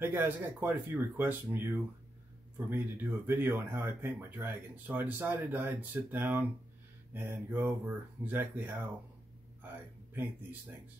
Hey guys, I got quite a few requests from you for me to do a video on how I paint my dragon. So I decided I'd sit down and go over exactly how I paint these things.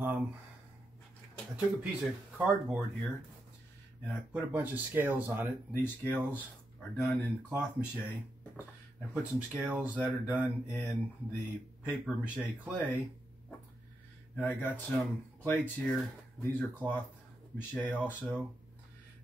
Um, I took a piece of cardboard here and I put a bunch of scales on it. These scales are done in cloth mache. I put some scales that are done in the paper mache clay and I got some plates here. These are cloth mache also.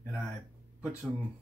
And I put some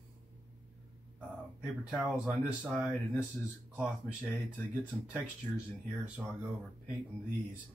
uh, paper towels on this side and this is cloth mache to get some textures in here. So I'll go over painting these.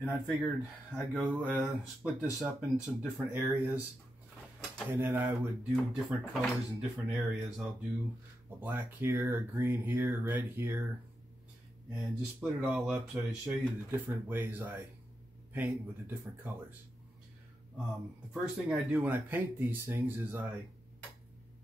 And I figured I'd go uh, split this up in some different areas and then I would do different colors in different areas. I'll do a black here, a green here, red here, and just split it all up so I show you the different ways I paint with the different colors. Um, the first thing I do when I paint these things is I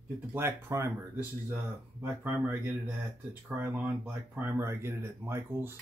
get the black primer. This is a uh, black primer, I get it at, it's Krylon black primer, I get it at Michael's.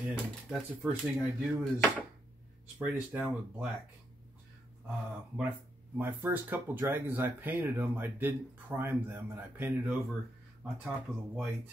And that's the first thing I do is spray this down with black. Uh, when I, my first couple dragons, I painted them, I didn't prime them and I painted over on top of the white.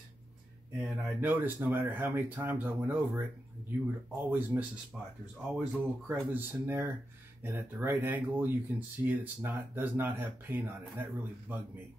And I noticed no matter how many times I went over it, you would always miss a spot. There's always a little crevice in there and at the right angle you can see it's not does not have paint on it and that really bugged me.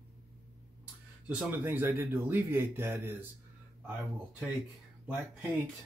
So some of the things I did to alleviate that is I will take black paint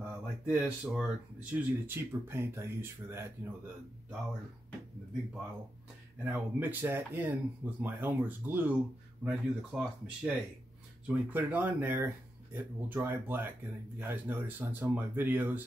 uh, like this or it's usually the cheaper paint I use for that you know the dollar in the big bottle and I will mix that in with my Elmer's glue when I do the cloth mache. So when you put it on there it will dry black and if you guys notice on some of my videos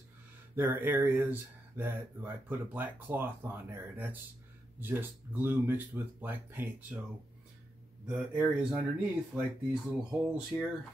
there are areas that I put a black cloth on there. That's just glue mixed with black paint. So the areas underneath, like these little holes here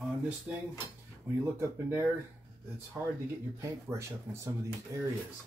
on this thing, when you look up in there, it's hard to get your paintbrush up in some of these areas.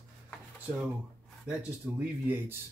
So that just alleviates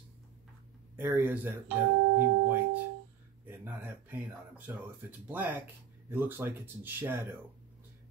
areas that, that'll be white and not have paint on them. So if it's black, it looks like it's in shadow.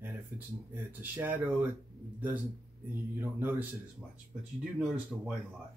And if it's, in, it's a shadow, it doesn't you don't notice it as much, but you do notice the white a lot.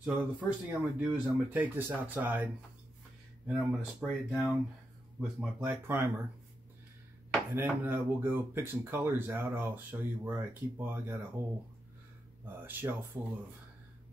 So the first thing I'm going to do is I'm going to take this outside and I'm going to spray it down with my black primer. And then uh, we'll go pick some colors out. I'll show you where I keep all, I got a whole uh, shelf full of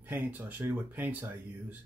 paints. I'll show you what paints I use.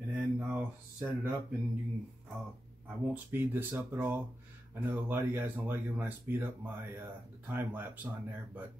And then I'll set it up and you can, I'll, I won't speed this up at all. I know a lot of you guys don't like it when I speed up my uh, the time lapse on there, but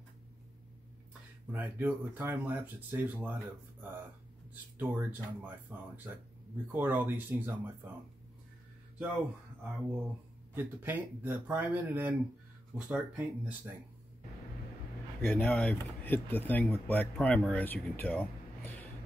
when I do it with time lapse, it saves a lot of uh, storage on my phone because I record all these things on my phone. So I will get the paint, the prime in, and then we'll start painting this thing. Okay, now I've hit the thing with black primer, as you can tell.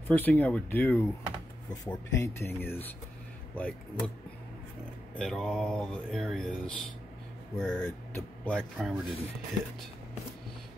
First thing I would do before painting is like look at all the areas where the black primer didn't hit.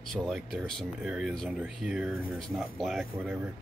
So like there's some areas under here, there's not black whatever.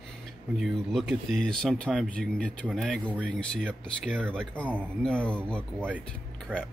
When you look at these, sometimes you can get to an angle where you can see up the scale, you're like, oh no, look white, crap.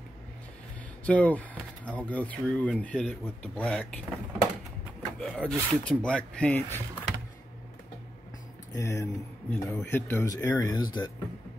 So I'll go through and hit it with the black. I'll just get some black paint and, you know, hit those areas that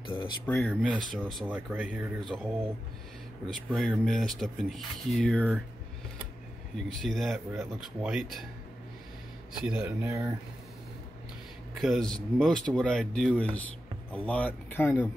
the sprayer missed. So, so like right here, there's a hole where the sprayer missed up in here you can see that where that looks white. See that in there? Because most of what I do is a lot kind of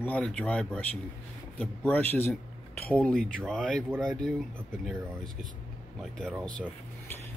a lot of dry brushing. The brush isn't totally dry what I do. Up in there always gets like that also.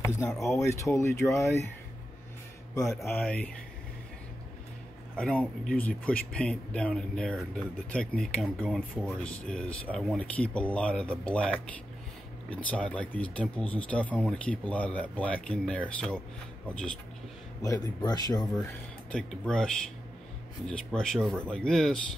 It's not always totally dry but I I don't usually push paint down in there. The, the technique I'm going for is, is I want to keep a lot of the black inside like these dimples and stuff I want to keep a lot of that black in there. So I'll just lightly brush over take the brush and just brush over it like this.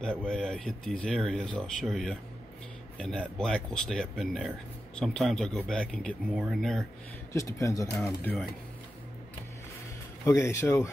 That way I hit these areas I'll show you and that black will stay up in there. Sometimes I'll go back and get more in there. Just depends on how I'm doing. Okay so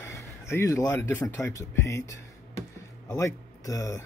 I use a lot of different types of paint. I like the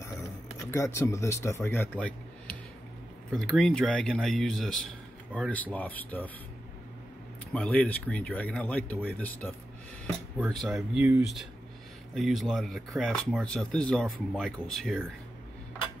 uh, I've got some of this stuff. I got like for the Green Dragon, I use this Artist Loft stuff. My latest Green Dragon. I like the way this stuff works. I've used I use a lot of the Craft Smart stuff. This is all from Michaels here.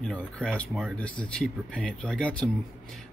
You know, the Craft Smart, this is a cheaper paint. So I got some,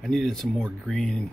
I needed some more green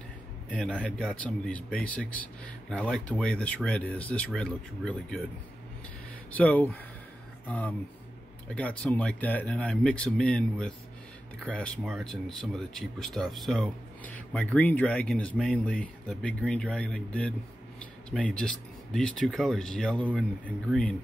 and I had got some of these basics and I like the way this red is. This red looks really good. So um, I got some like that and I mix them in with the Craft Smarts and some of the cheaper stuff. So my green dragon is mainly, the big green dragon I did, it's mainly just these two colors, yellow and, and green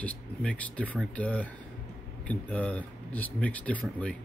just mixed different uh, uh, just mixed differently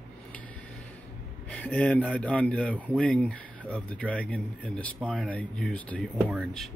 and I'd, on the wing of the dragon and the spine I used the orange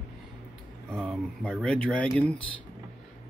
um, my red dragons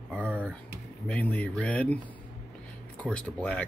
are mainly red of course the black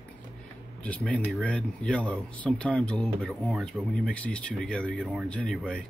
just mainly red yellow sometimes a little bit of orange but when you mix these two together you get orange anyway.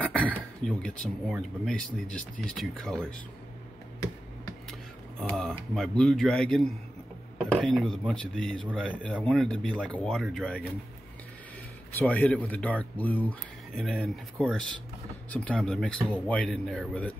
You'll get some orange but mainly just these two colors. Uh, my blue dragon I painted with a bunch of these. What I, I wanted to be like a water dragon so I hit it with a dark blue and then of course sometimes I mix a little white in there with it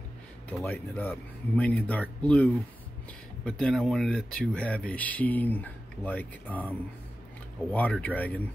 to lighten it up. Mainly dark blue but then I wanted it to have a sheen like um, a water dragon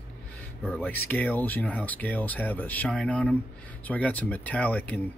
or like scales you know how scales have a shine on them so I got some metallic and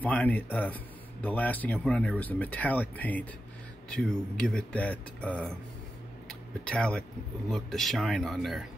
finally uh, the last thing I put on there was the metallic paint to give it that uh, metallic look, the shine on there.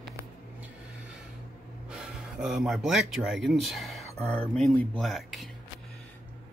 Uh, my black dragons are mainly black,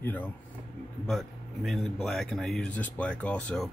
you know, but mainly black, and I use this black also.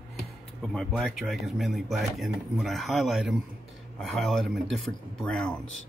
But my black dragon is mainly black, and when I highlight them, I highlight them in different browns.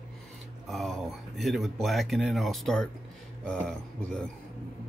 I'll hit it with black, and then I'll start uh, with a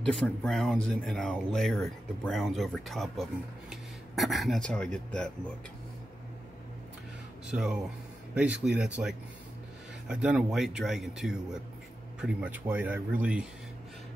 different browns, and, and I'll layer the browns over top of them. and that's how I get that look. So basically that's like, I've done a white dragon too with pretty much white. I really,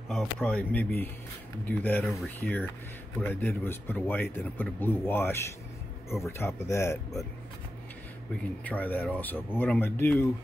I'll probably maybe do that over here. What I did was put a white, then I put a blue wash over top of that, but we can try that also. But what I'm gonna do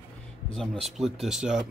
is I'm gonna split this up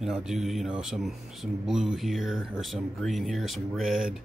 and I'll do you know some some blue here or some green here some red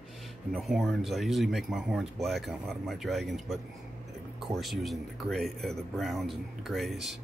and the horns. I usually make my horns black on a lot of my dragons but of course using the gray uh, the browns and grays.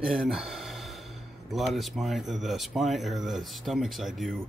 And a lot of spine the spine or the stomachs I do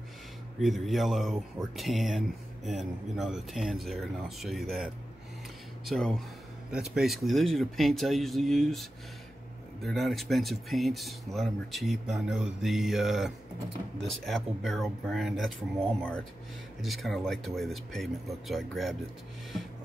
either yellow or tan and you know the tans there and I'll show you that so that's basically those are the paints I usually use they're not expensive paints. A lot of them are cheap. I know the uh, this Apple Barrel brand, that's from Walmart. I just kind of like the way this pavement looked, so I grabbed it.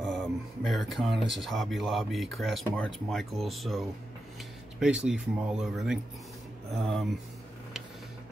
Um, Americana, this is Hobby Lobby, Smarts, Michaels, so it's basically from all over. I think um,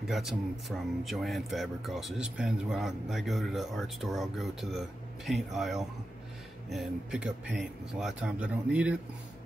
I got some from Joann Fabric also. Just depends when I, I go to the art store, I'll go to the paint aisle and pick up paint. There's a lot of times I don't need it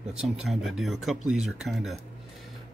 but sometimes I do. A couple of these are kind of,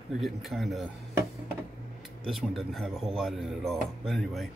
they're getting kind of, this one doesn't have a whole lot in it at all. But anyway,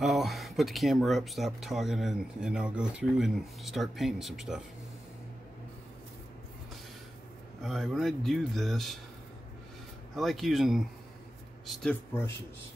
I'll put the camera up, stop talking, and, and I'll go through and start painting some stuff. Alright, when I do this, I like using stiff brushes.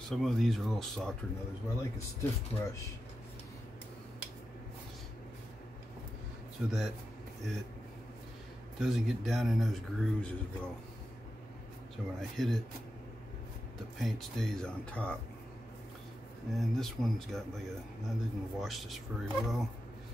Some of these are a little softer than others, but I like a stiff brush. So that it doesn't get down in those grooves as well. So when I hit it, the paint stays on top. And this one's got like a, I didn't wash this very well.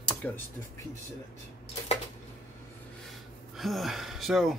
It's got a stiff piece in it. so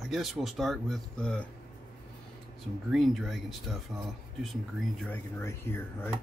I guess we'll start with uh, some green dragon stuff. and I'll do some green dragon right here, right?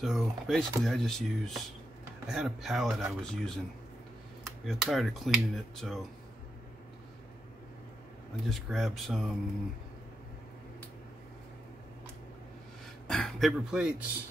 So basically I just use I had a palette I was using. I got tired of cleaning it, so I just grabbed some paper plates.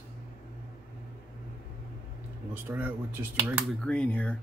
We'll start out with just a regular green here.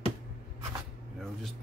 You know, just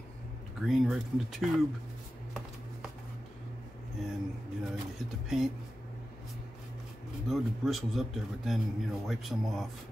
green right from the tube and you know you hit the paint load the bristles up there but then you know wipe some off.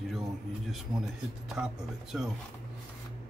You don't you just want to hit the top of it. So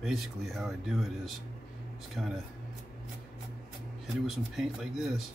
basically how I do it is just kind of hit it with some paint like this.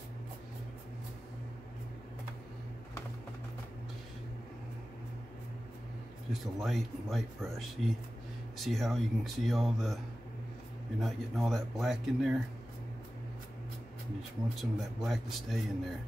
Just a light light brush. See see how you can see all the you're not getting all that black in there? You just want some of that black to stay in there.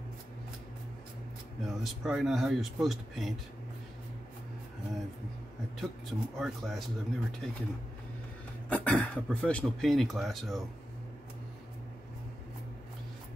Now, this is probably not how you're supposed to paint. I've, I took some art classes. I've never taken a professional painting class, so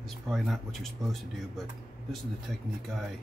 it's probably not what you're supposed to do, but this is the technique I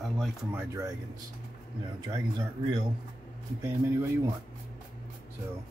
I like for my dragons. You know, dragons aren't real. You can paint them any way you want. So,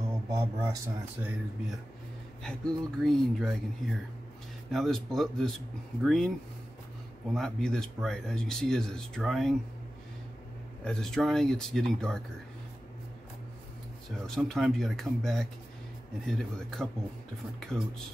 old Bob Ross sign say there'd be a happy little green dragon here. Now this this green will not be this bright. As you see, as it's drying, as it's drying, it's getting darker. So sometimes you got to come back and hit it with a couple different coats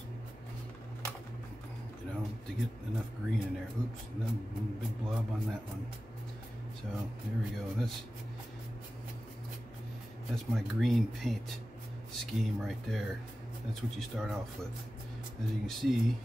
you know, to get enough green in there. Oops, big blob on that one. So there we go. That's that's my green paint scheme right there. That's what you start off with. As you can see,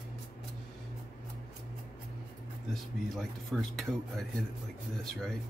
this be like the first coat, I'd hit it like this, right?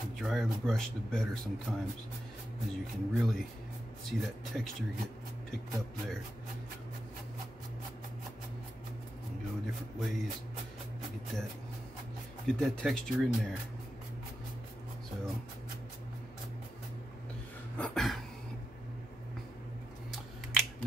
The drier the brush, the better sometimes, as you can really see that texture get picked up there. And go different ways to get that get that texture in there.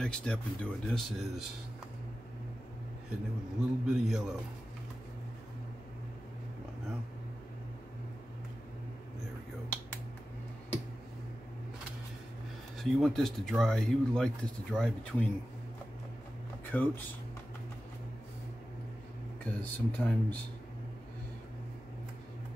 Next step in doing this is hitting it with a little bit of yellow. There we go. So you want this to dry, you would like this to dry between coats because sometimes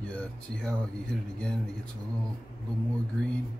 you see how you hit it again and it gets a little, a little more green.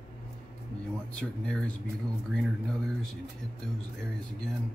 You want certain areas to be a little greener than others. You hit those areas again.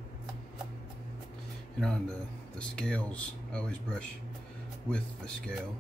You know, on the, the scales, I always brush with the scale.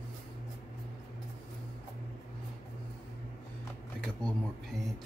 Pick up a little more paint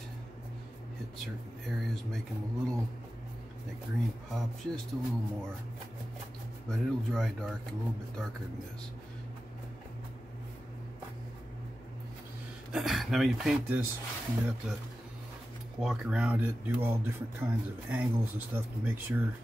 hit certain areas, make them a little, that green pop just a little more. But it'll dry dark, a little bit darker than this. now when you paint this, you have to walk around it, do all different kinds of angles and stuff to make sure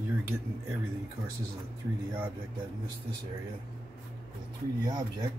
you're getting everything. Of course, this is a 3D object. I missed this area. A 3D object,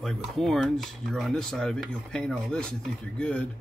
like with horns, you're on this side of it, you'll paint all this, you think you're good.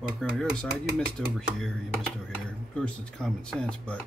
Walk around the other side, you missed over here, you missed over here. Of course, it's common sense, but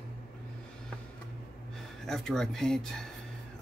after I paint,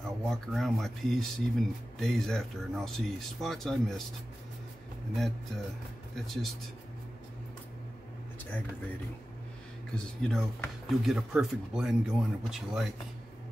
I'll walk around my piece even days after and I'll see spots I missed. And that, uh, that's just, it's aggravating. Because, you know, you'll get a perfect blend going of what you like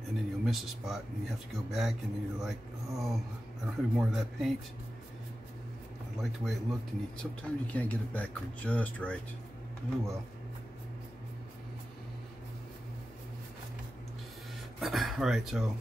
and then you'll miss a spot and you have to go back and you're like, oh, I don't have any more of that paint. I like the way it looked and you, sometimes you can't get it back just right. Oh well. Alright, so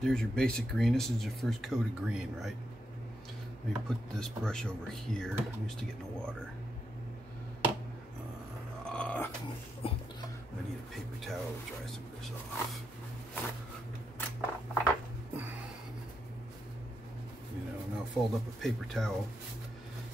there's your basic green. This is your first coat of green, right? Let me put this brush over here. I'm used to getting the water. Uh, I need a paper towel to dry some of this off. You know, now fold up a paper towel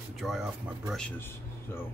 to dry off my brushes. So,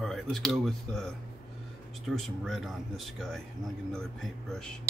all right, let's go with, uh, let's throw some red on this guy and I'll get another paintbrush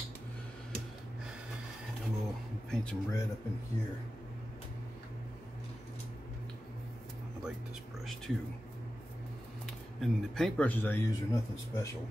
paint some red up in here. I like this brush too. And the paintbrushes I use are nothing special.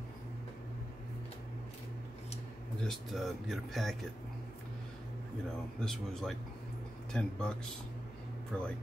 I just uh, get a packet you know this was like 10 bucks for like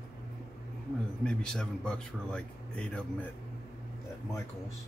uh, maybe seven bucks for like eight of them at, at Michael's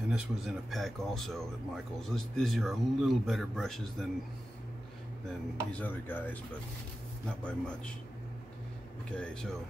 and this was in a pack also at Michael's this, these are a little better brushes than than these other guys but not by much okay so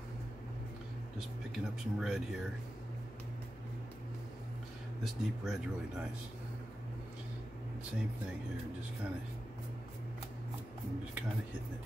just picking up some red here this deep red's really nice same thing here just kind of I'm just kind of hitting it.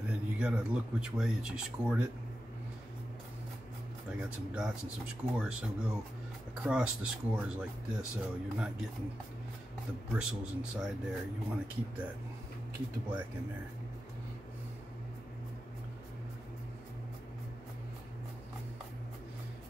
And then you got to look which way as you scored it. I got some dots and some scores, so go across the scores like this, so you're not getting the bristles inside there. You want to keep that, keep the black in there.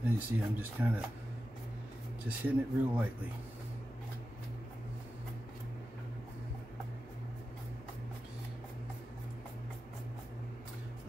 And you see I'm just kind of just hitting it real lightly.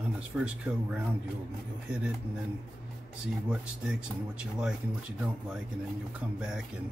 On this first go round you'll, you'll hit it and then see what sticks and what you like and what you don't like and then you'll come back and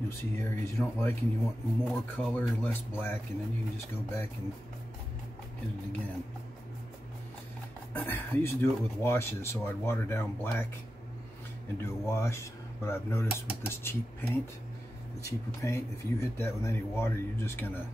you'll see areas you don't like and you want more color, less black and then you can just go back and hit it again. I used to do it with washes, so I'd water down black and do a wash, but I've noticed with this cheap paint, the cheaper paint, if you hit that with any water, you're just gonna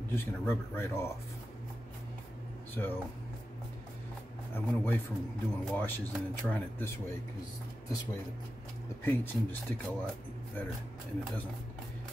you're just gonna rub it right off. So I went away from doing washes and then trying it this way because this way the, the paint seems to stick a lot better and it doesn't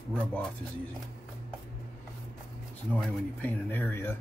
rub off as easy. It's annoying when you paint an area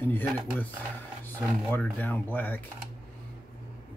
and you hit it with some watered down black.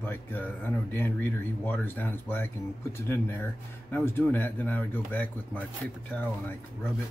Like uh, I know Dan Reeder he waters down his black and puts it in there. And I was doing that then I would go back with my paper towel and I rub it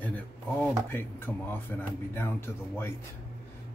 and it, all the paint would come off and I'd be down to the white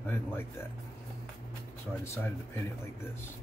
I didn't like that. So I decided to paint it like this.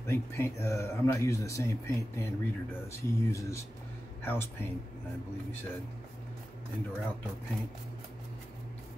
I think paint uh, I'm not using the same paint Dan Reeder does. He uses house paint I believe he said indoor outdoor paint.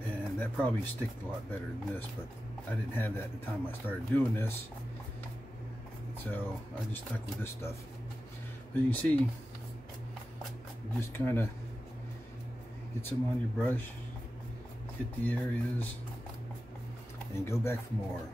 And that probably sticked a lot better than this but I didn't have that at the time I started doing this. So I just stuck with this stuff. But you can see just kind of get some on your brush hit the areas and go back for more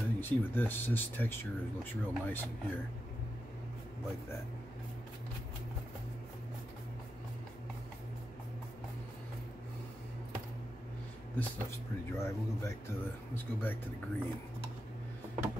As you can see with this, this texture looks real nice in here, like that. This stuff's pretty dry. We'll go back to the, let's go back to the green. Let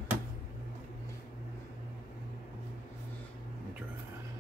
me dry,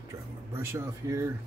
dry my brush off here.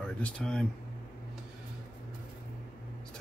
All right, this time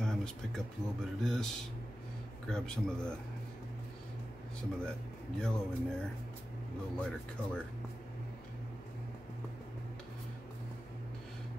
time, let's pick up a little bit of this, grab some of the some of that yellow in there, a little lighter color.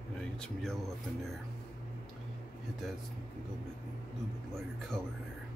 You know, get some yellow up in there. Hit that a little bit, a little bit lighter color there.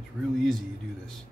It's really easy to do this.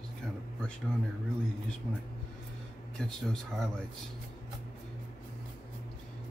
Just kind of brush it on there. Really, you just want to catch those highlights.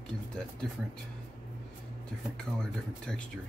Give it that different different color, different texture.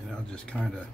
And I'll just kind of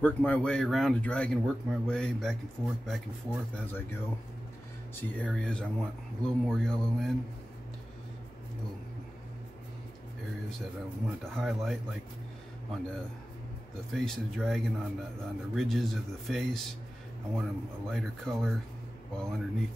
work my way around the dragon, work my way back and forth, back and forth as I go. See areas I want a little more yellow in, little areas that I wanted to highlight, like on the the face of the dragon on the, on the ridges of the face. I want them a lighter color while underneath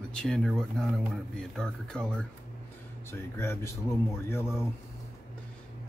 the chin or whatnot I want it to be a darker color. So you grab just a little more yellow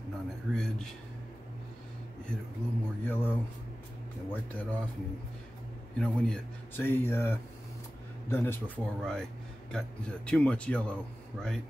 and on that ridge hit it with a little more yellow and wipe that off and you, know when you say uh, done this before where I got too much yellow right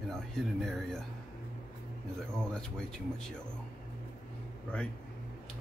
and I'll hit an area and it's like oh that's way too much yellow right?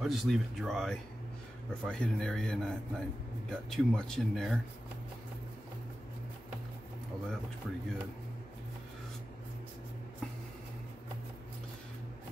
I'll just leave it dry. Or if I hit an area and I, and I got too much in there, although that looks pretty good.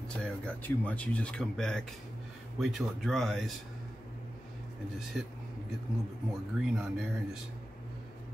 Say I've got too much, you just come back, wait till it dries, and just hit, get a little bit more green on there and just,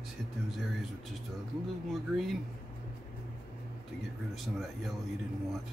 just hit those areas with just a little more green to get rid of some of that yellow you didn't want.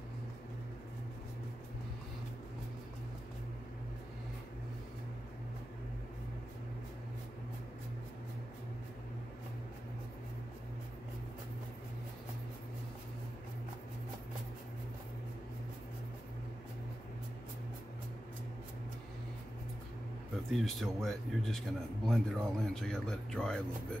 These are still wet, you're just gonna blend it all in. So you gotta let it dry a little bit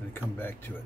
and come back to it.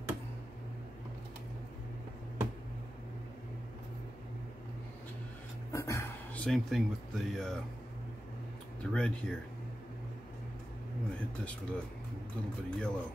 Same thing with the uh, the red here. I'm gonna hit this with a little bit of yellow.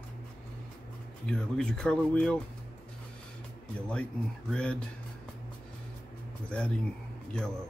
You look at your color wheel. You lighten red with adding yellow.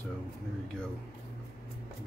So there you go.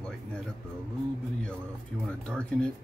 Lighten that up with a little bit of yellow. If you want to darken it,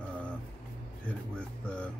uh, hit it with. Uh,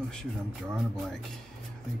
oh shoot, I'm drawing a blank. I think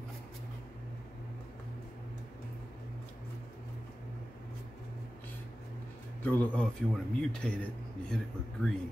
Throw oh, if you want to mutate it, you hit it with green.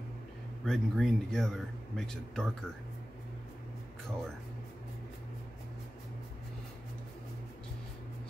Red and green together makes a darker color.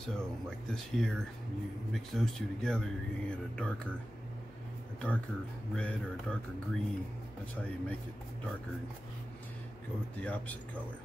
So like this here, you mix those two together, you're to get a darker, a darker red or a darker green. That's how you make it darker. Go with the opposite color.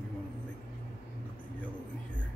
We want to make the yellow in here.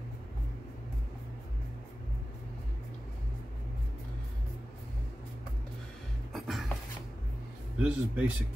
this is basic.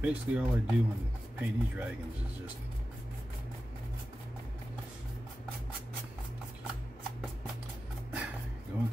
Basically, all I do when paint these dragons is just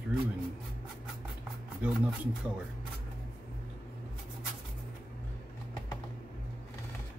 through and building up some color.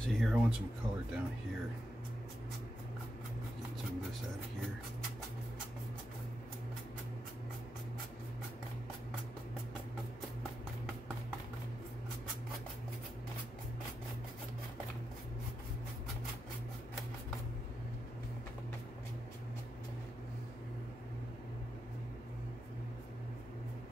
See here, I want some color down here.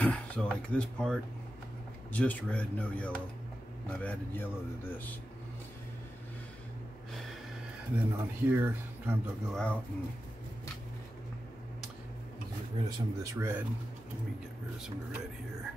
so like this part, just red, no yellow. I've added yellow to this. And then on here, sometimes I'll go out and get rid of some of this red. Let me get rid of some of the red here.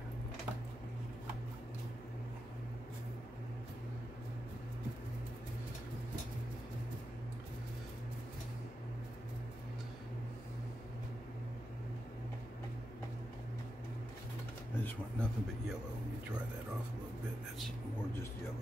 Bit. That's more just yellow.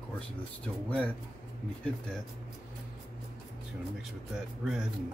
Of course, if it's still wet, when you hit that, it's going to mix with that red and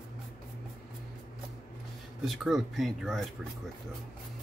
this acrylic paint dries pretty quick though.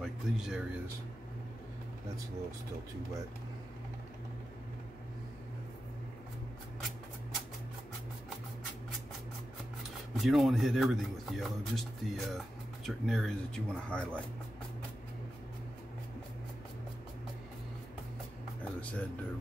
Like these areas, that's a little still too wet. But you don't want to hit everything with yellow, just the uh, certain areas that you want to highlight. As I said, there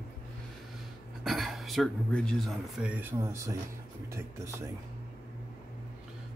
are certain ridges on the face. Let's see, let me take this thing.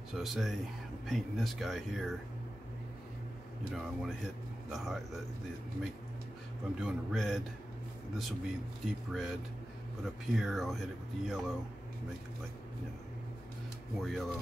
So say I'm painting this guy here, you know, I want to hit the high, the, the make, if I'm doing red, this will be deep red, but up here I'll hit it with the yellow, make it like, you know, more yellow.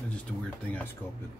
That's just a weird thing I sculpted.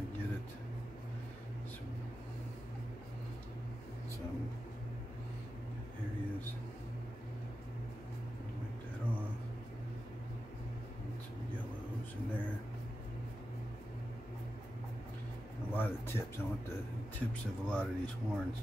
To get it some, some areas. Wipe that off. Put some yellows in there. A lot of tips. I want the tips of a lot of these horns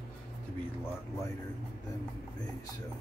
to be a lot lighter than the base. So.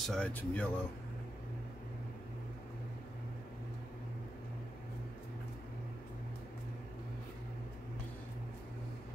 Side some yellow.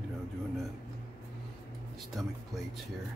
You know, doing the stomach plates here.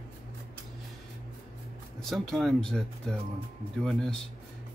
And sometimes that uh, when doing this,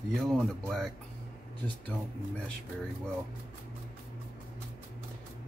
the yellow and the black just don't mesh very well.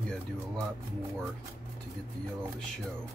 You gotta do a lot more to get the yellow to show.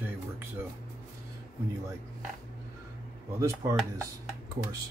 Mache works though. When you like, well this part is of course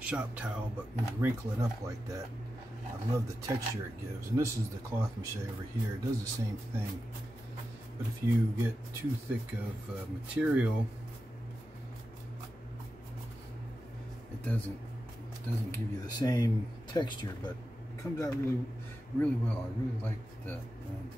shop towel, but when you wrinkle it up like that, I love the texture it gives. And this is the cloth mache over here. It does the same thing. But if you get too thick of uh, material, it doesn't doesn't give you the same texture, but it comes out really really well. I really like that. Um,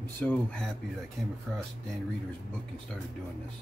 I'm so happy that I came across Dan Reeder's book and started doing this.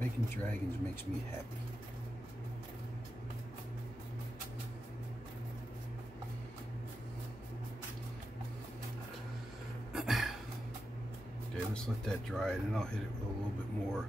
Making dragons makes me happy. Okay, let's let that dry and then I'll hit it with a little bit more.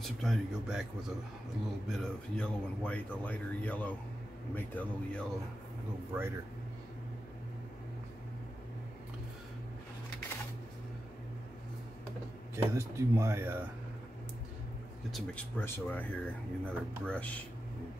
Sometimes you go back with a, a little bit of yellow and white, a lighter yellow, make that little yellow a little brighter. Okay, let's do my, uh, get some espresso out here. Another brush.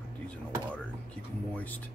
Put these in the water. Keep them moist.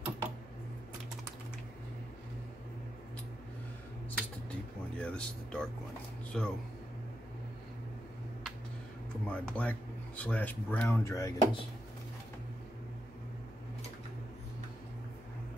Is this the deep one? Yeah, this is the dark one. So, for my black slash brown dragons,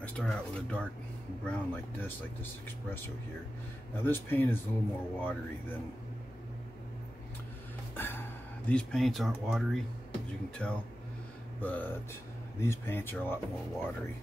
I start out with a dark brown like this, like this espresso here. Now this paint is a little more watery than these paints aren't watery, as you can tell, but these paints are a lot more watery.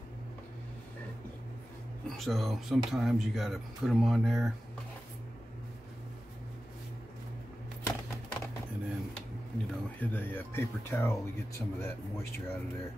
So sometimes you got to put them on there and then, you know, hit a, a paper towel to get some of that moisture out of there.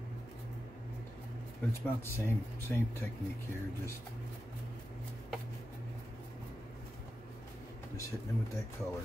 But it's about the same same technique here, just just hitting them with that color.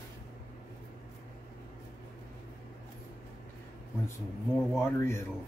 When it's more watery, it'll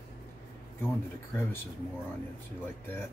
go into the crevices more on you. See, like that.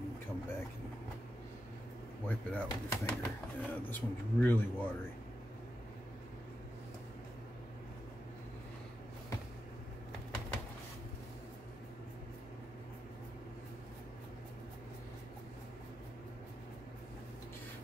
You come back and wipe it out with your finger. Yeah, this one's really watery.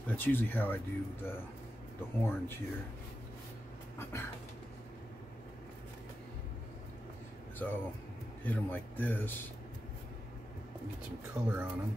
That's usually how I do the, the horns here. So hit them like this, get some color on them.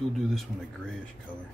We'll do this one a grayish color.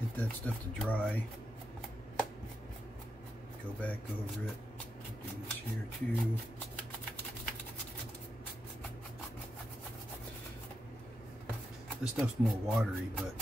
Get that stuff to dry. Go back over it. Do this here too. This stuff's more watery, but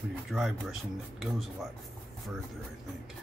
when you're dry brushing, it goes a lot further, I think.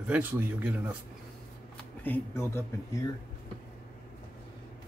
Eventually, you'll get enough paint built up in here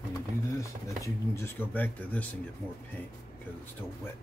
when you do this that you can just go back to this and get more paint because it's still wet.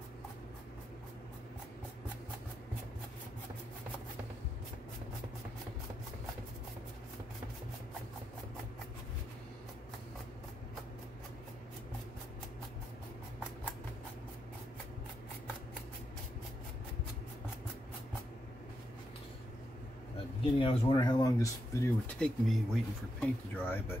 beginning I was wondering how long this video would take me waiting for paint to dry, but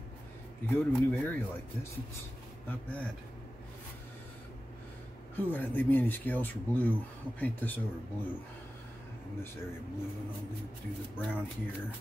if you go to a new area like this, it's not bad. Ooh, I didn't leave me any scales for blue. I'll paint this over blue. This area blue, and I'll leave, do the brown here.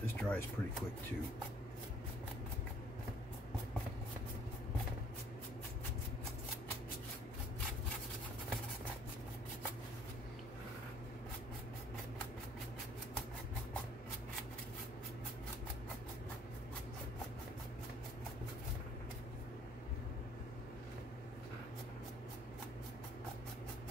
This dries pretty quick too.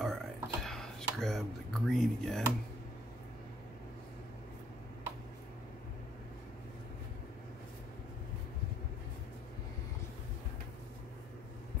All right, let's grab the green again.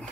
Let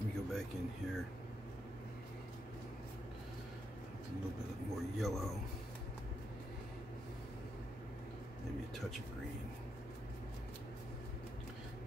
me go back in here. A little bit more yellow. Maybe a touch of green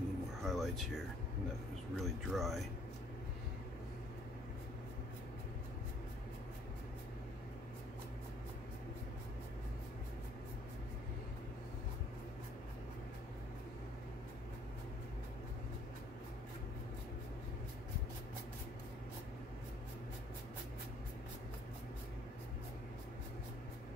do a little more highlights here. And that was really dry.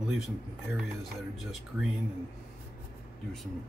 Leave some areas that are just green and do some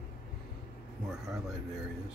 more highlighted areas.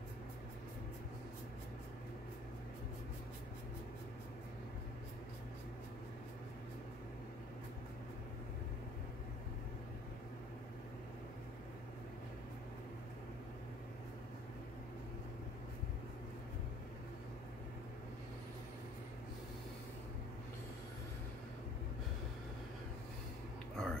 All right.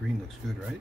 Green looks good, right?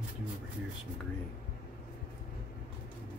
Let's do over here some green.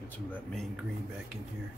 Get some of that main green back in here.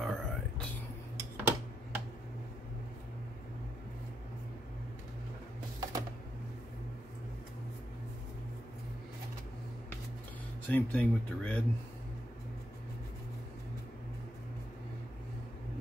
All right. Same thing with the red.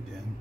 Again.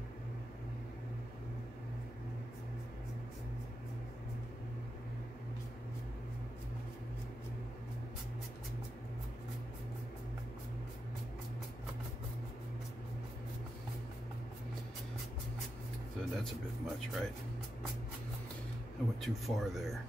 So that's a bit much, right? I went too far there.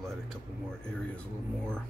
Highlight a couple more areas a little more.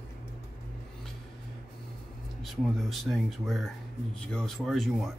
It's one of those things where you just go as far as you want.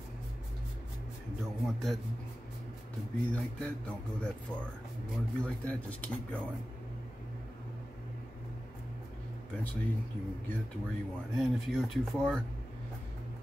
If you don't want that to be like that, don't go that far. If you want to be like that, just keep going. Eventually, you can get it to where you want. And if you go too far,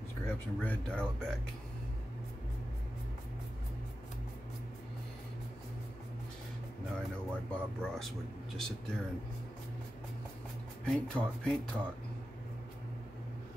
just grab some red, dial it back. Now I know why Bob Ross would just sit there and paint talk, paint talk.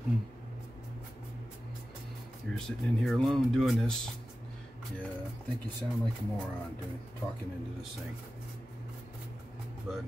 Hmm. You're sitting in here alone doing this. Yeah, I think you sound like a moron doing talking into this thing. But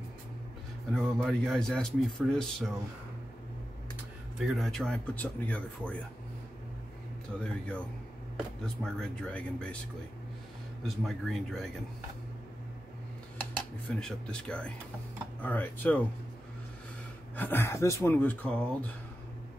I know a lot of you guys asked me for this, so figured I'd try and put something together for you. So there you go. This is my red dragon, basically. This is my green dragon. Me finish up this guy. All right, so this one was called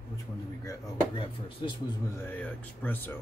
which one did we grab? Oh, we grabbed first. This was was a uh, espresso.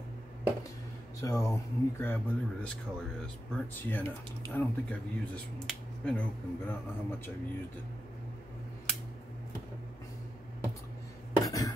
So let me grab whatever this color is. Burnt sienna. I don't think I've used this one. It's been open, but I don't know how much I've used it.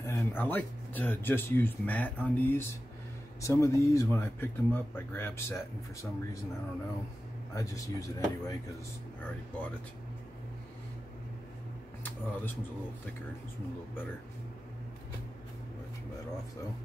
and I like to just use matte on these. Some of these, when I picked them up, I grabbed satin for some reason. I don't know. I just use it anyway because I already bought it. Oh, this one's a little thicker. This one's a little better Wipe that off though.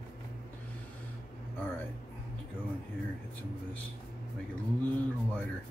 Alright, Let's go in here, hit some of this, make it a little lighter.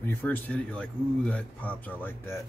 When you first hit it, you're like, ooh, that pops, I like that.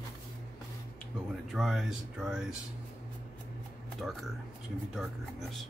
But when it dries, it dries darker. It's going to be darker than this.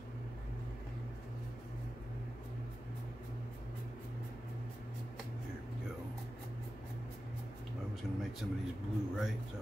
Going to make some of these blue, right? So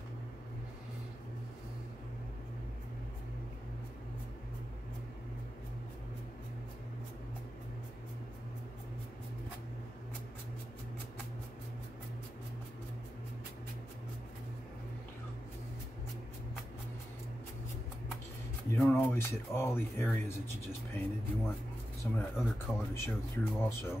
you don't always hit all the areas that you just painted. You want some of that other color to show through also.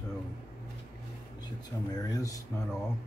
So hit some areas, not all.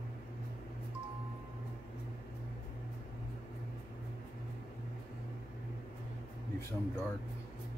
Leave some dark,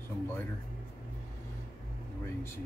some lighter. The way you can see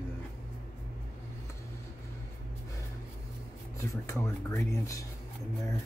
the different colored gradients in there.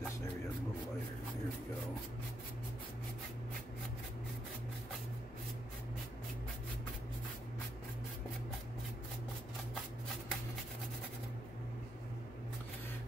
This area is a little lighter. There we go.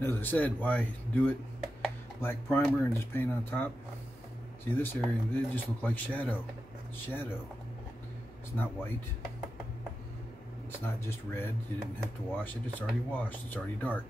As I said, why do it black primer and just paint on top? See this area, it just look like shadow. Shadow. It's not white. It's not just red. You didn't have to wash it. It's already washed. It's already dark.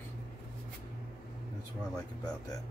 That's what I like about that.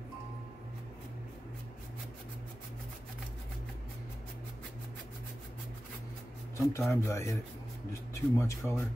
Sometimes I hit it just too much color.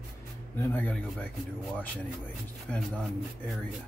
Then I got to go back and do a wash anyway. It just depends on the area.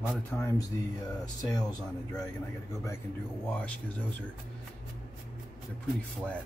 A lot of times the uh, sails on the Dragon, I got to go back and do a wash because those are they're pretty flat.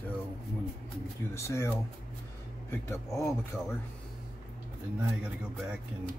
So when you do the sail, picked up all the color, and now you got to go back and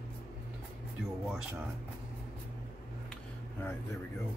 do a wash on it. All right, there we go.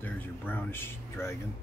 There's your brownish dragon.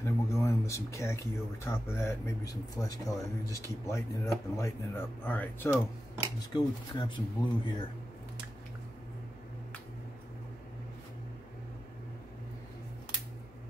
And then we'll go in with some khaki over top of that, maybe some flesh color, and just keep lightening it up and lightening it up. All right, so let's go grab some blue here.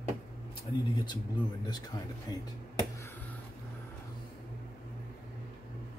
I need to get some blue in this kind of paint.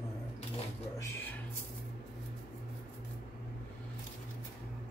All right, brush.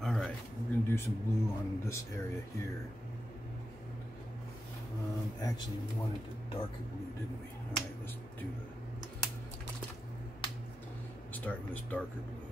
All right, we're gonna do some blue on this area here. Actually, wanted the darker blue, didn't we? All right, let's do the. Let's start with this darker blue.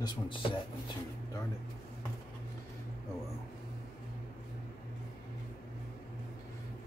This one's satin too. Darn it. Oh well.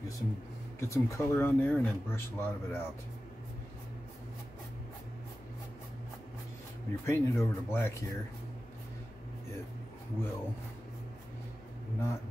Get some get some color on there and then brush a lot of it out. When you're painting it over to black here, it will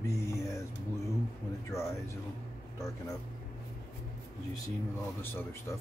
be as blue when it dries. It'll darken up, as you've seen with all this other stuff.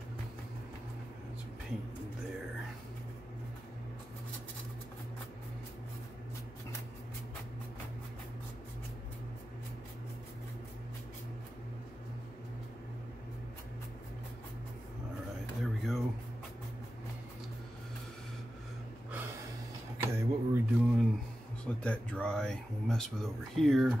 Mess with over here.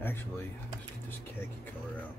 Actually, let's get this khaki color out.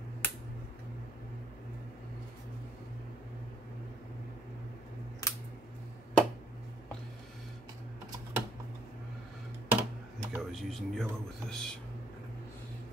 I think I was using yellow with this,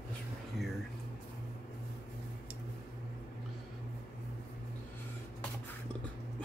this from here.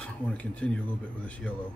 I want to continue a little bit with this yellow.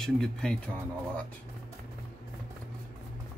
Shouldn't get paint on a lot.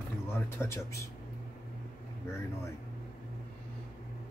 I do a lot of touch-ups. Very annoying.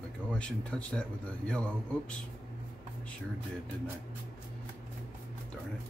Like, oh, I shouldn't touch that with the yellow. Oops. I sure did, didn't I? Darn it.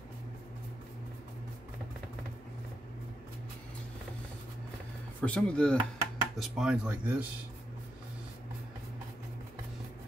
For some of the, the spines like this,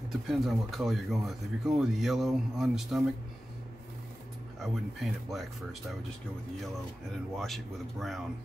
it depends on what color you're going with. If you're going with the yellow on the stomach, wouldn't paint it black first. I would just go with yellow and then wash it with a brown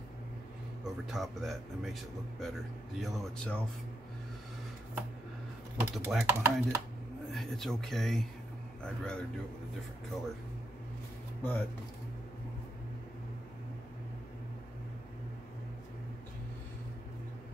over top of that. It makes it look better. The yellow itself, with the black behind it, it's okay. I'd rather do it with a different color. But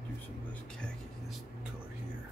do some of this khaki, this color here.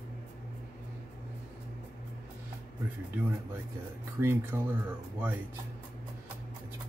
But if you're doing it like a cream color or white,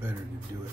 better to do it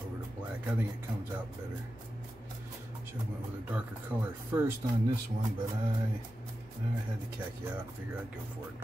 over the black. I think it comes out better. Should have went with a darker color first on this one, but I I had the khaki out and figured I'd go for it.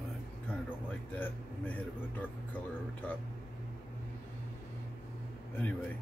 I kind of don't like that. I may hit it with a darker color over top. Anyway.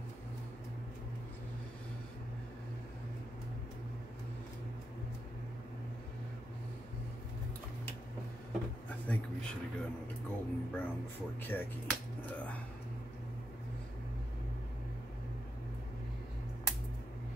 I think we should have gone with a golden brown before khaki.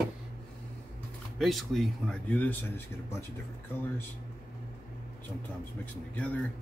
Uh, basically, when I do this, I just get a bunch of different colors. Sometimes mix them together,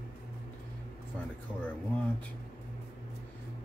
find a color I want,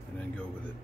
and then go with it.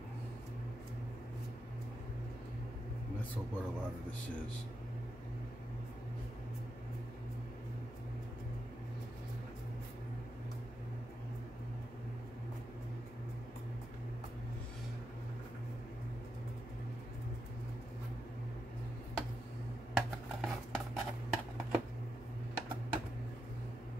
And that's what a lot of this is.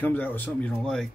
Comes out with something you don't like,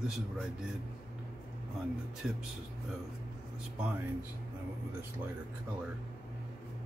this is what I did on the tips of the spines. I went with this lighter color,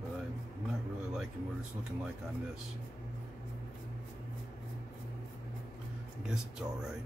but I'm not really liking what it's looking like on this. I guess it's all right.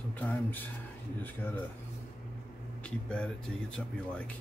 Sometimes you just gotta keep at it till you get something you like.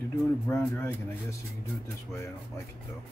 You're doing a brown dragon, I guess you can do it this way. I don't like it though.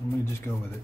I'm gonna just go with it.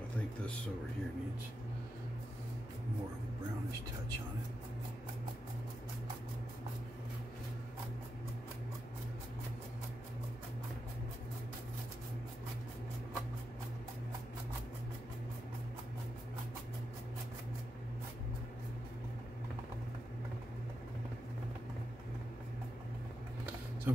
I think this over here needs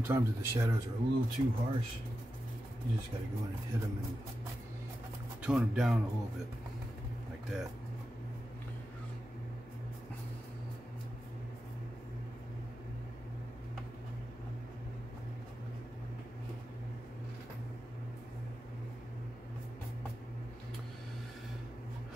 Sometimes if the shadows are a little too harsh, you just got to go in and hit them and tone them down a little bit, like that.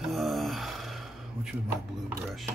Uh, which was my blue brush?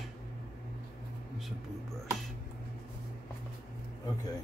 It's a blue brush. Okay.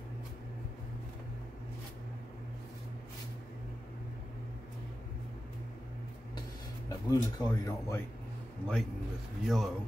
That blue's a color you don't like lighten with yellow.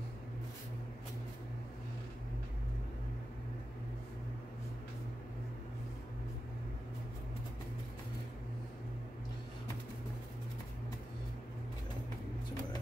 Okay, get some of that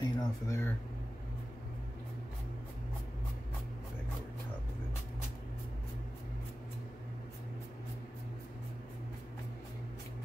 paint off of there. Back over top of it.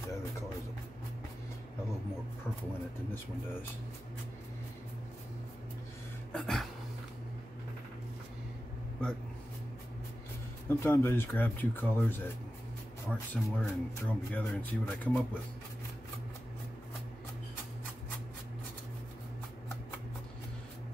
The other colors a little more purple in it than this one does. but sometimes I just grab two colors that aren't similar and throw them together and see what I come up with.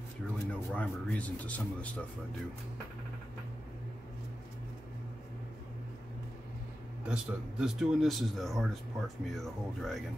There's really no rhyme or reason to some of the stuff I do. That's the this doing this is the hardest part for me of the whole dragon.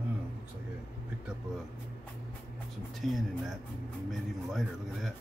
Oh, looks like I picked up a, some tan in that and made it even lighter. Look at that.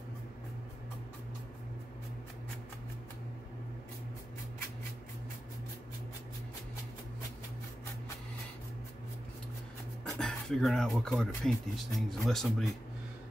Figuring out what color to paint these things, unless somebody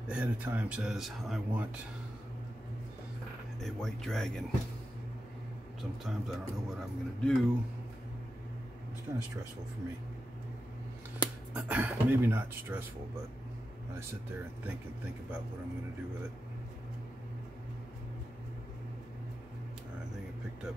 ahead of time says, I want a white dragon. Sometimes I don't know what I'm going to do. It's kind of stressful for me. maybe not stressful, but I sit there and think and think about what I'm going to do with it. I think I picked up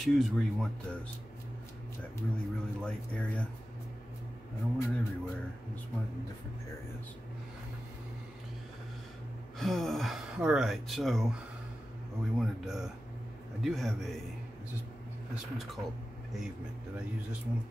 choose where you want those. That really, really light area. I don't want it everywhere. I just want it in different areas. all right, so we wanted. Uh, I do have a. This this one's called pavement. Did I use this one?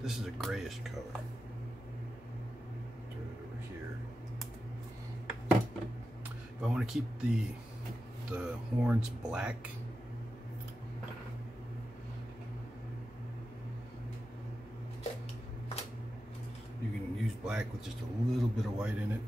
This is a grayish color. Turn it over here. If I want to keep the the horns black. You can use black with just a little bit of white in it.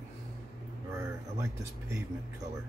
Or I like this pavement color.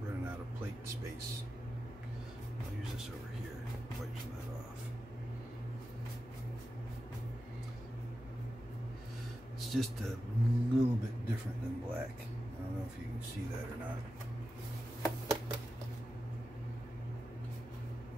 I'm Running out of plate space. I'll use this over here. Wipe some of that off. It's just a little bit different than black. I don't know if you can see that or not.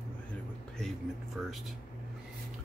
I'll hit it with pavement first.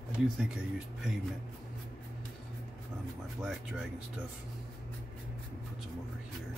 I do think I used pavement black dragon stuff. Put some over here.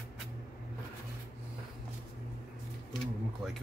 It would look like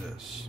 this.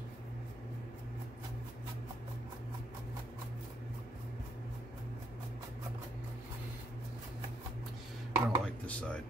I don't like this side.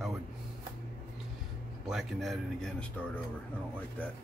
I would blacken that in again and start over. I don't like that.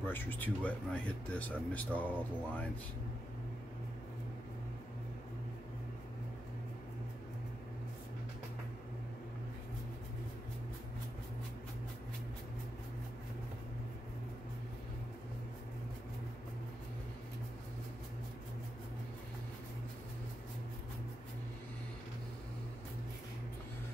Brush was too wet when I hit this. I missed all the lines.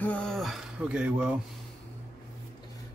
Okay, well,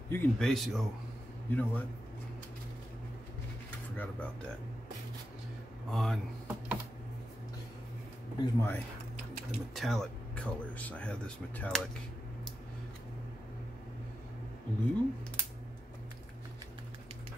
you can basically, oh, you know what? Forgot about that. On, here's my, the metallic colors. I have this metallic blue.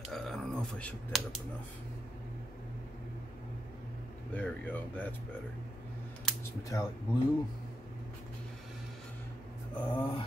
Uh, I don't know if I shook that up enough. There we go, that's better. It's metallic blue. Uh,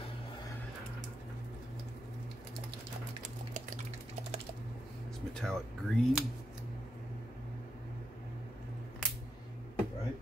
it's metallic green. Right?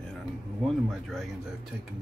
And on one of my dragons, I've taken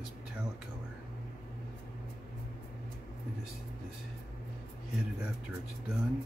metallic color. Just, just hit it after it's done.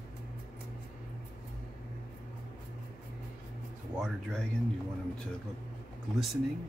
It's a water dragon, you want them to look glistening.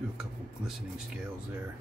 Do a couple glistening scales there.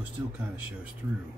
Yellow still kind of shows through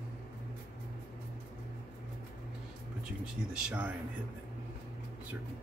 but you can see the shine hitting it certain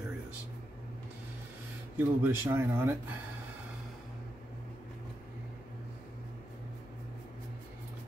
areas. Get a little bit of shine on it.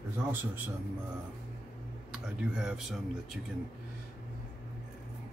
There's also some, uh, I do have some that you can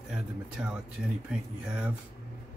add the metallic to any paint you have.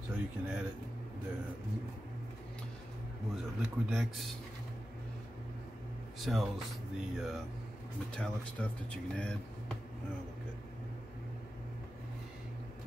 So you can add it, the, what was it, Liquitex sells the uh, metallic stuff that you can add. Oh, look at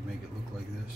make it look like this.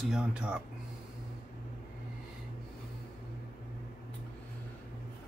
Glossy on top.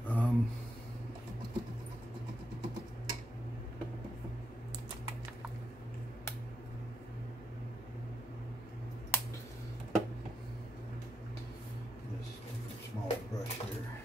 Um, this smaller brush here.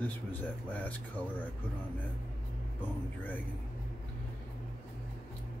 This was that last color I put on that bone dragon.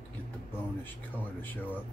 To get the bonish color to show up.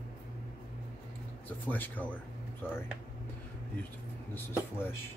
It's a flesh color, sorry. I used this is flesh.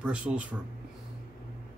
Bristles for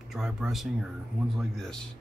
dry brushing are ones like this.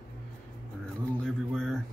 They're a little everywhere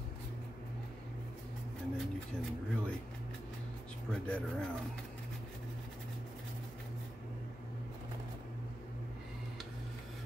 and then you can really spread that around.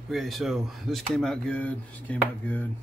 Okay, so this came out good, this came out good.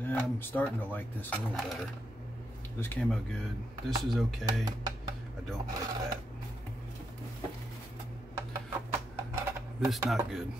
Yeah, I'm starting to like this a little better. This came out good. This is okay. I don't like that. This not good.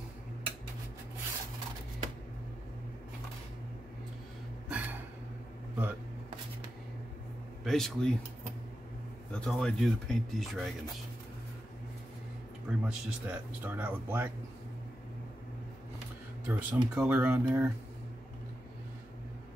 But basically, that's all I do to paint these dragons. It's pretty much just that. Start out with black, throw some color on there,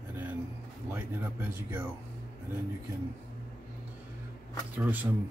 and then lighten it up as you go. And then you can throw some some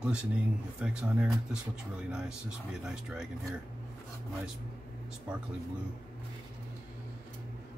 glistening effects on there. This looks really nice. This would be a nice dragon here. Nice sparkly blue.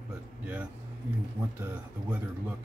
But yeah, you want the, the weathered look.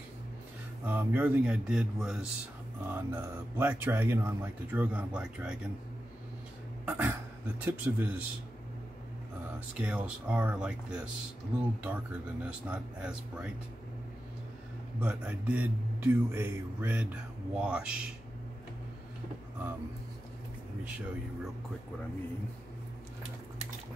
Um, the other thing I did was on uh, Black Dragon, on like the Drogon Black Dragon, the tips of his uh, scales are like this, a little darker than this, not as bright. But I did do a red wash um, let me show you real quick what I mean.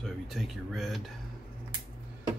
So if you take your red, uh,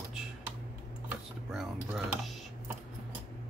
which that's the brown brush.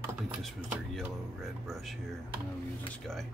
I think this was their yellow red brush here. I'll use this guy.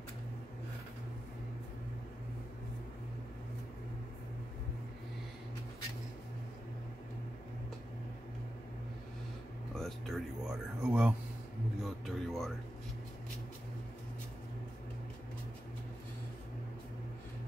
that's dirty water. Oh well, we'll go with dirty water.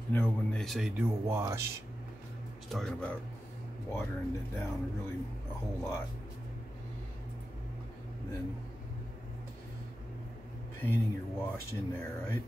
You know, when they say do a wash, it's talking about watering it down really a whole lot. And then painting your wash in there, right?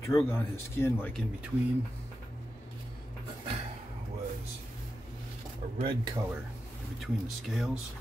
Drogon, his skin, like in between, was a red color between the scales.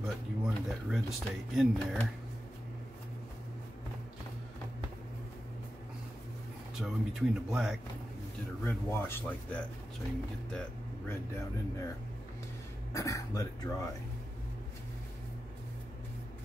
But you wanted that red to stay in there. So in between the black, you did a red wash like that. So you can get that red down in there. Let it dry.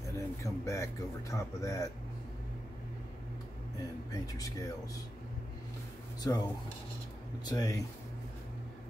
And then come back over top of that and paint your scales. So, let's say,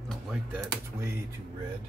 don't like that, it's way too red.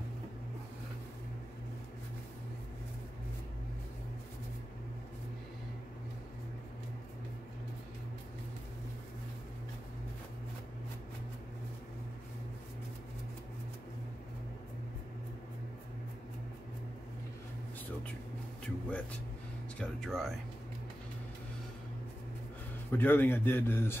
I did is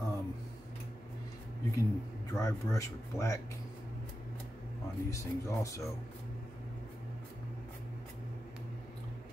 um, you can dry brush with black on these things also.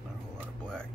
Not a whole lot of black.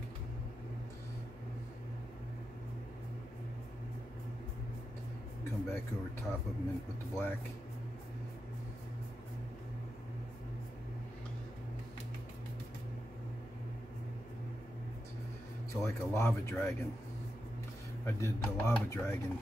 Come back over top of them and put the black. So like a lava dragon. I did the lava dragon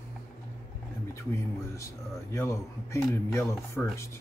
in between was uh, yellow, I painted him yellow first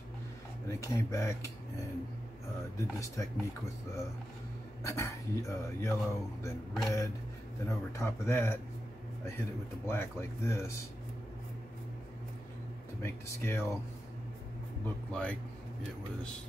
and then came back and uh, did this technique with uh, uh, yellow, then red, then over top of that I hit it with the black like this to make the scale look like it was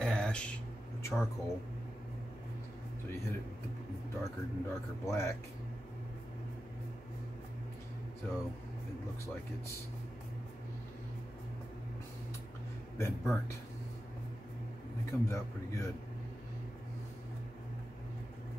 ash or charcoal. So you hit it with the darker and darker black. So it looks like it's been burnt. It comes out pretty good.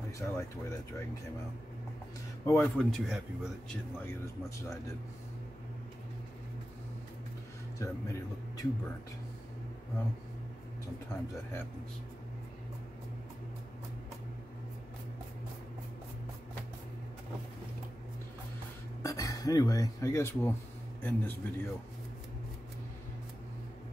At least I like the way that dragon came out. My wife wasn't too happy with it. She didn't like it as much as I did. Said it made it look too burnt. Well, sometimes that happens. Anyway, I guess we'll end this video.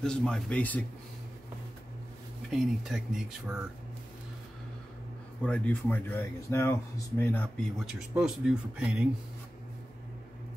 This is my basic painting techniques for what I do for my dragons. Now, this may not be what you're supposed to do for painting,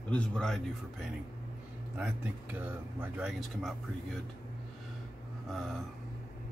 but this is what I do for painting. And I think uh, my dragons come out pretty good. Uh,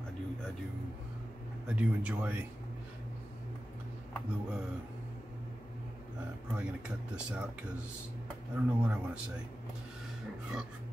I do, I do, I do enjoy the. Uh, I'm probably going to cut this out because I don't know what I want to say.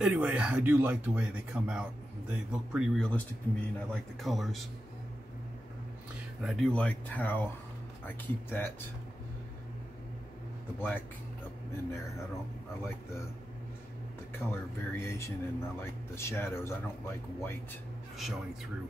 Anyway, I do like the way they come out. They look pretty realistic to me, and I like the colors. And I do like how I keep that the black up in there. I don't. I like the the color variation, and I like the shadows. I don't like white showing through.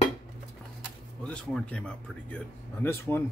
Well, this horn came out pretty good. On this one,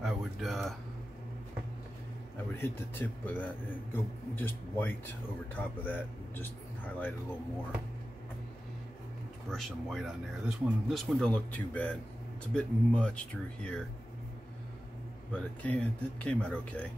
I would uh, I would hit the tip of that and go just white over top of that just highlight it a little more. Brush some white on there. This one this one don't look too bad. It's a bit much through here but it came it came out okay.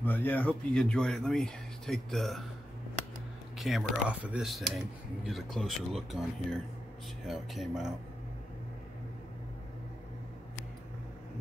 But yeah I hope you enjoyed it. Let me take the camera off of this thing and get a closer look on here See how it came out.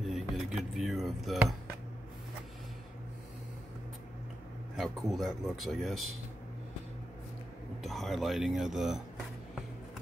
You get a good view of the how cool that looks, I guess. With the highlighting of the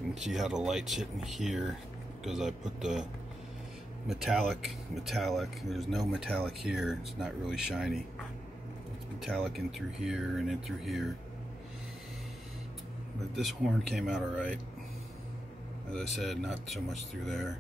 you can see how the light's hitting here because I put the metallic metallic there's no metallic here it's not really shiny it's metallic in through here and in through here but this horn came out alright as I said, not so much through there.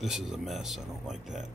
This is a mess. I don't like that.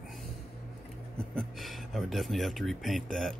I would definitely have to repaint that.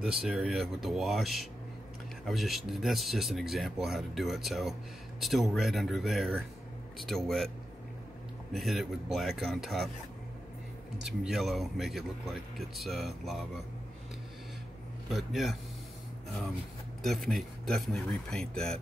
This area with the wash, I was just, that's just an example how to do it. So it's still red under there, still wet. Hit it with black on top. Some yellow, make it look like it's uh, lava. But yeah, um, definitely definitely repaint that.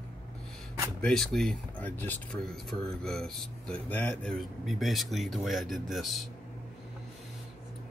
But basically I just for for the, the, that it would be basically the way I did this.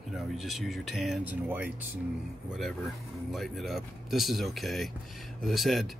You know you just use your tans and whites and whatever and lighten it up. This is okay. As I said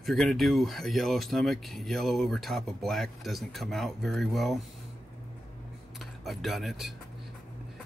if you're gonna do a yellow stomach yellow over top of black doesn't come out very well. I've done it.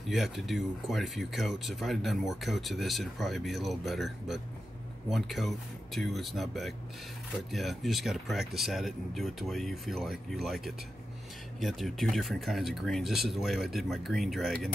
You have to do quite a few coats. If I'd have done more coats of this it'd probably be a little better but one coat, two, it's not bad. But yeah, you just got to practice at it and do it the way you feel like you like it. You got to do two different kinds of greens. This is the way I did my green dragon.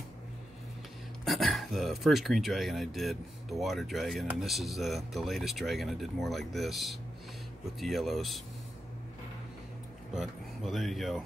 the first green dragon I did, the water dragon, and this is the, the latest dragon. I did more like this with the yellows. But, well, there you go.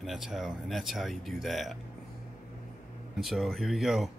And that's how, and that's how you do that. And so here you go.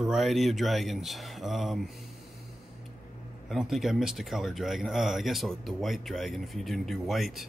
Variety of dragons. Um, I don't think I missed a color dragon. Uh, I guess the white dragon. If you didn't do white,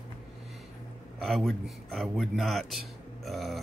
I would I would not uh,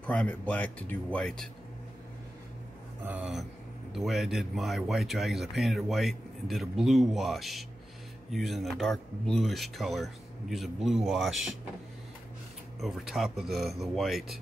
prime it black to do white. Uh, the way I did my white dragons, I painted it white and did a blue wash using a dark bluish color. Use a blue wash over top of the, the white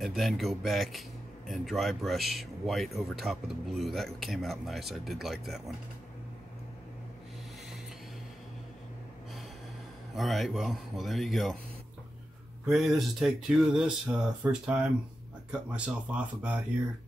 and then go back and dry brush white over top of the blue. That came out nice. I did like that one. All right, well, well, there you go. Okay, this is take two of this. Uh, first time I cut myself off about here.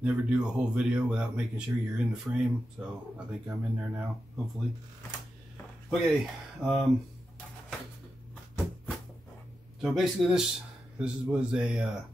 Never do a whole video without making sure you're in the frame. So I think I'm in there now, hopefully. Okay, um, so basically this this was a uh,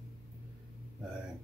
uh,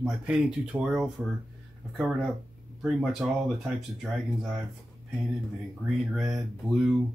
my painting tutorial for I've covered up pretty much all the types of dragons I've painted in green, red, blue,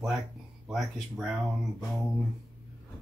black, blackish brown, bone.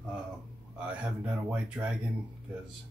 Uh, I haven't done a white dragon because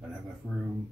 I don't have enough room.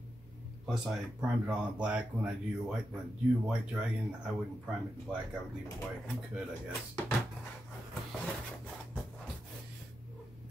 Plus I primed it all in black. When I do white when I do a white dragon, I wouldn't prime it in black. I would leave it white. You could, I guess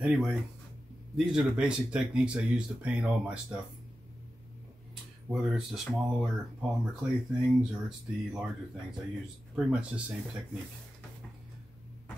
anyway, these are the basic techniques I use to paint all my stuff. Whether it's the smaller polymer clay things or it's the larger things, I use pretty much the same technique.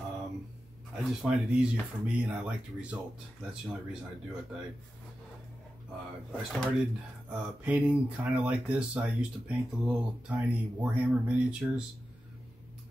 Um, I just find it easier for me and I like the result. That's the only reason I do it. I, uh, I started uh, painting kind of like this. I used to paint the little tiny Warhammer miniatures.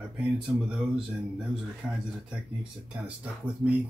I painted some of those and those are the kinds of the techniques that kind of stuck with me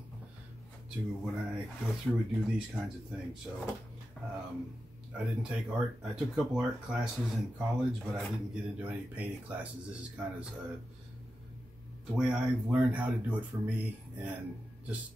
to when I go through and do these kinds of things. So um, I didn't take art. I took a couple art classes in college, but I didn't get into any painting classes. This is kind of uh, the way I've learned how to do it for me and just,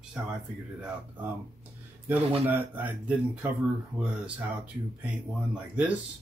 just how I figured it out. Um, the other one that I didn't cover was how to paint one like this.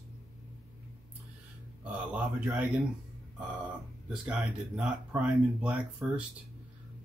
Uh, Lava Dragon. Uh, this guy did not prime in black first.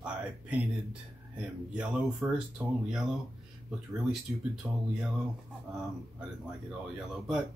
I painted him yellow first, total yellow. Looked really stupid, total yellow. Um, I didn't like it all yellow, but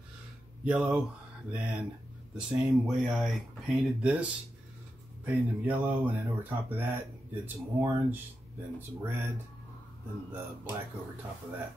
yellow. Then the same way I painted this, painted him yellow, and then over top of that, did some orange, then some red, then the black over top of that.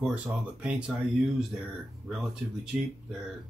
Course, all the paints I use, they're relatively cheap. They're,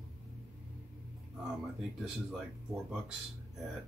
um, I think this is like four bucks at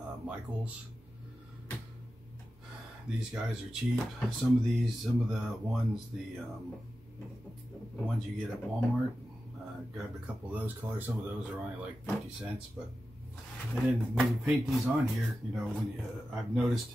uh, Michael's. These guys are cheap. Some of these, some of the ones, the, um, ones you get at Walmart, uh, grabbed a couple of those colors. Some of those are only like 50 cents, but, and then when you paint these on here, you know, when you, uh, I've noticed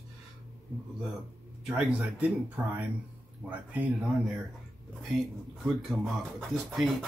the dragons I didn't prime, when I painted on there, the paint could come off, but this paint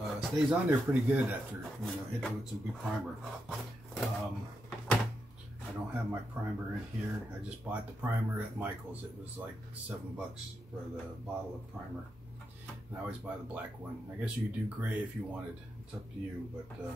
uh, stays on there pretty good after you know hitting it with some good primer. Um, I don't have my primer in here. I just bought the primer at Michael's. It was like seven bucks for the bottle of primer. And I always buy the black one. I guess you could do gray if you wanted. It's up to you, but uh,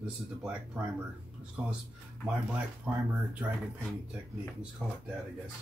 this is the black primer. Let's call this my black primer dragon painting technique. Let's call it that, I guess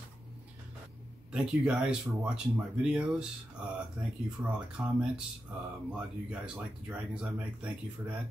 thank you guys for watching my videos. Uh, thank you for all the comments. Um, a lot of you guys like the dragons I make. Thank you for that.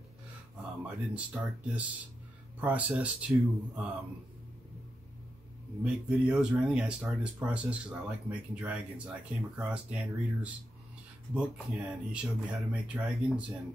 Um, I didn't start this process to um, make videos or anything. I started this process because I like making dragons. And I came across Dan Reeder's book and he showed me how to make dragons. And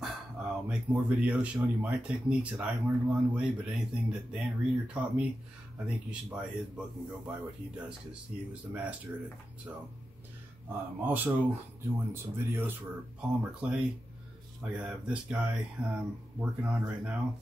I'll make more videos showing you my techniques that I learned along the way. But anything that Dan Reeder taught me, I think you should buy his book and go buy what he does because he was the master at it. So I'm also doing some videos for polymer clay. I have this guy I'm working on right now.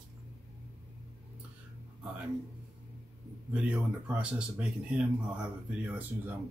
I'm videoing the process of making him. I'll have a video as soon as I'm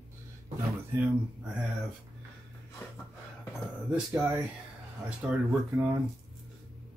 done with him. I have uh, this guy I started working on.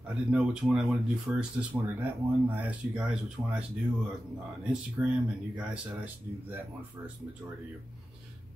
I didn't know which one I wanted to do first, this one or that one. I asked you guys which one I should do on, Instagram, and you guys said I should do that one first, the majority of you.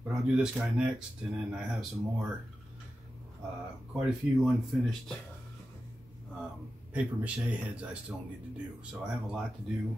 but I'll do this guy next, and then I have some more, uh, quite a few unfinished um, paper mache heads I still need to do. So I have a lot to do.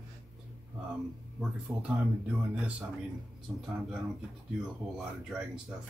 Um, working full time and doing this, I mean, sometimes I don't get to do a whole lot of dragon stuff.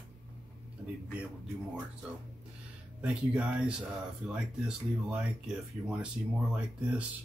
I need to be able to do more. So thank you guys. Uh, if you like this, leave a like. If you want to see more like this,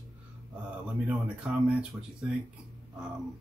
uh, let me know in the comments what you think. Um,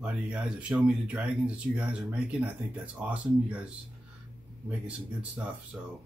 a lot of you guys have shown me the dragons that you guys are making. I think that's awesome. You guys making some good stuff. So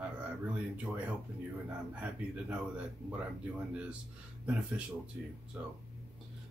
I, I really enjoy helping you, and I'm happy to know that what I'm doing is beneficial to you. So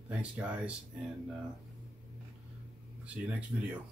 thanks, guys, and uh, see you next video.